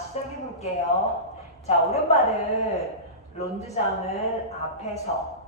시작해 볼게요. 자, 오른발은 론드장을 앞에서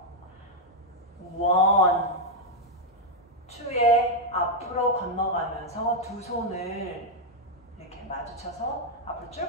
원, 투에 앞으로 건너가면서 두 손을 이렇게 마주쳐서 앞으로 쭉,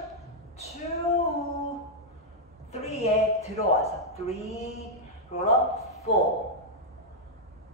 two, three에 들어와서 three.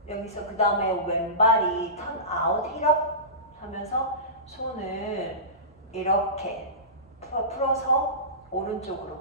여기서 그 다음에 왼발이 out, hit up 하면서 손을 이렇게 풀어- 풀어서 오른쪽으로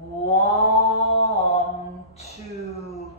one, two,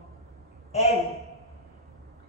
and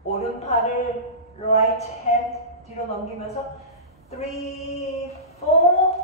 오른팔을 right hand 뒤로 넘기면서 three, four,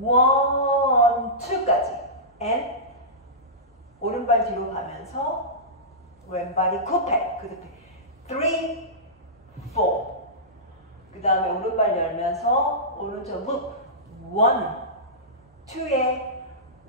one, two까지 and 오른발 뒤로 가면서 왼발이 쿠페 그 옆에 three, four 그 다음에 오른발 열면서 오른쪽 look one, two에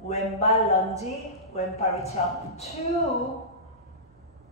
왼발 런지 위치 up two,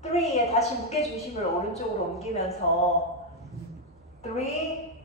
three에 다시 무게 중심을 오른쪽으로 옮기면서 three,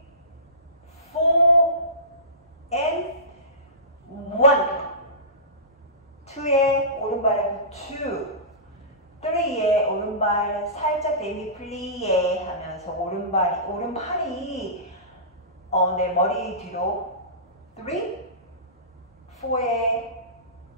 four, and one. two에 오른발에 two, three에 오른발 살짝 내미 플리에 하면서 오른발이 오른팔이 어, 내 머리 뒤로 three, four에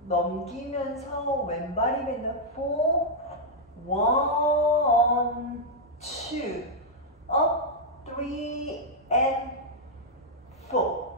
넘기면서 왼발이 맨날 four, one, two, up, three, and four.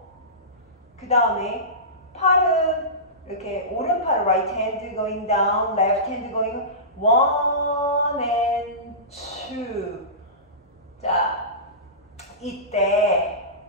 그 다음에 팔은 이렇게 오른팔 right hand going down, left hand going one and two. 자, 이때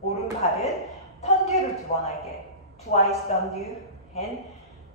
오른팔은 턴듀를 두 번 할게. twice down to hand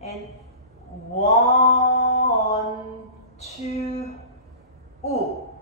and one, two, 오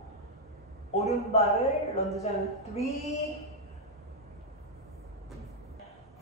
오른발을 런드전 3,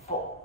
4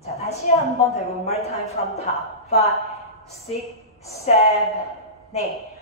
자, 다시 한번 더 one more time from top 5, 6, 7, 8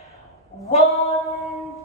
1,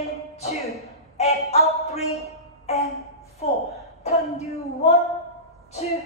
and two. And up three and four. Turn do one, two,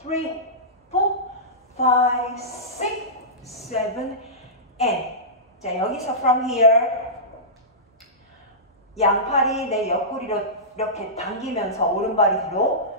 three, four, five, six, seven, and. 자, 여기서 from here. 양팔이 내 옆구리로 이렇게 당기면서 오른발이 뒤로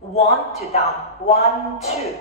one to down, one two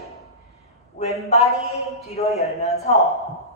왼발이 뒤로 열면서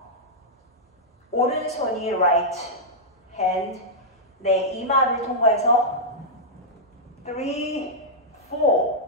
오른손이 right hand 내 이마를 통과해서 three, four.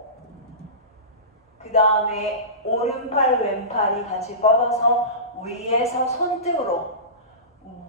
그 다음에 오른팔 왼팔이 같이 뻗어서 위에서 손등으로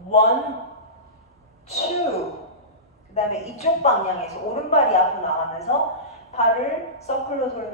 one, two. 그 다음에 이쪽 방향에서 오른발이 앞으로 나가면서 발을 서클로 돌려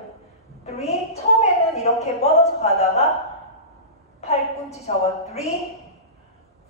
three. 처음에는 이렇게 뻗어서 가다가 팔꿈치 접어 three,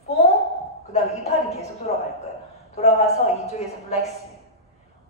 four 그 다음에 이 팔이 계속 돌아갈 거예요 돌아가서 이쪽에서 flex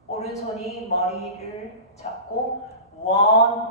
오른손이 머리를 잡고 one,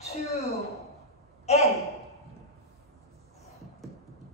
two, and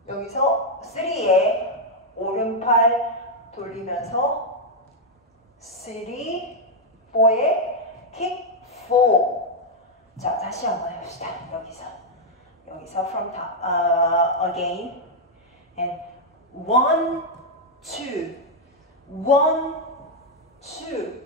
여기서 3에 오른팔 돌리면서 3, 4에 킥, 4. 자, 다시 한번 해봅시다. 여기서. 여기서 from top, uh, again. And one, two, one, two,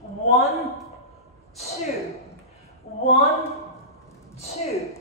one, two, one, two,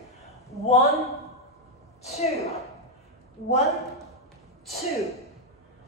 one, two, one, two.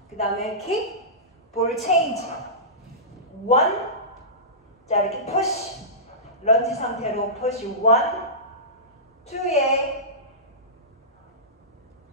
그 다음에 킥, 볼 체인지. one. 자, 이렇게 push. 런지 상태로 push one. two에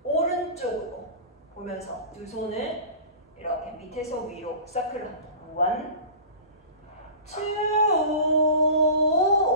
오른쪽으로 보면서 두 손을 이렇게 밑에서 위로 서클 one, two,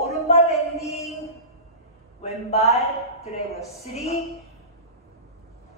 오른발 내 왼발 드래그 3,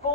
4.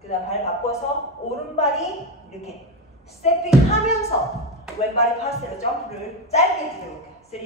그 다음 발 바꿔서 오른발이 이렇게 stepping 하면서 왼발이 passé로 점프를 짧게 들어올게요. 3,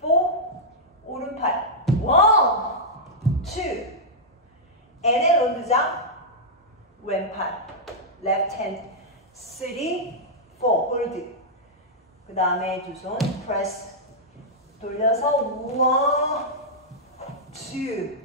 4, 오른팔. 1, 2. N의 런드장, 왼팔. Left hand. 3, 4. hold. 그 다음에 두손 프레스. 돌려서 1, 2.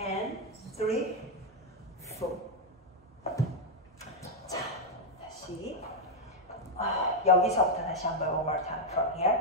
and 3, 4. 자, 다시. 아, 여기서부터 다시 한번 one more time from here.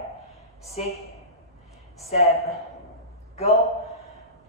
Six, seven, go.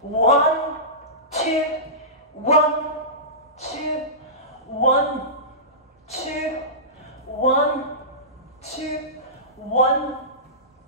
One, two, one, two, one, two, one, two, one,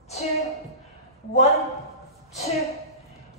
two, one, two,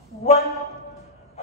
one,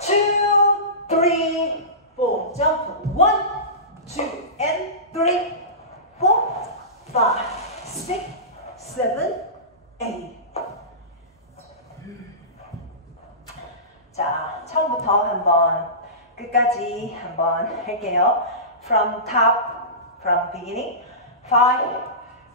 two, three, four. Jump. One, two, and three, four, five, six, seven, eight. 자, 처음부터 한번 끝까지 한번 할게요. From top, from beginning. Five,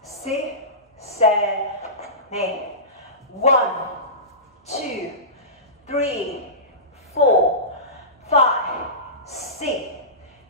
six, seven, eight. One, two, three, four, five, six,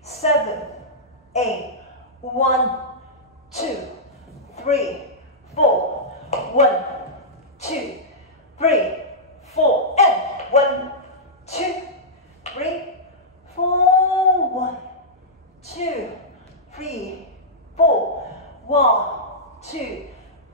seven, eight. One, two, three, four. One, two, three, four, and one, two, three, four. One, two, three, four. One, two,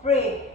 three,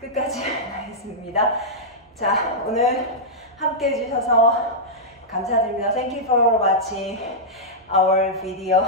끝까지 하겠습니다. 자, 오늘 함께 해주셔서 감사드립니다. Thank you for watching our video.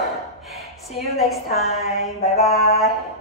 See you next time. Bye bye.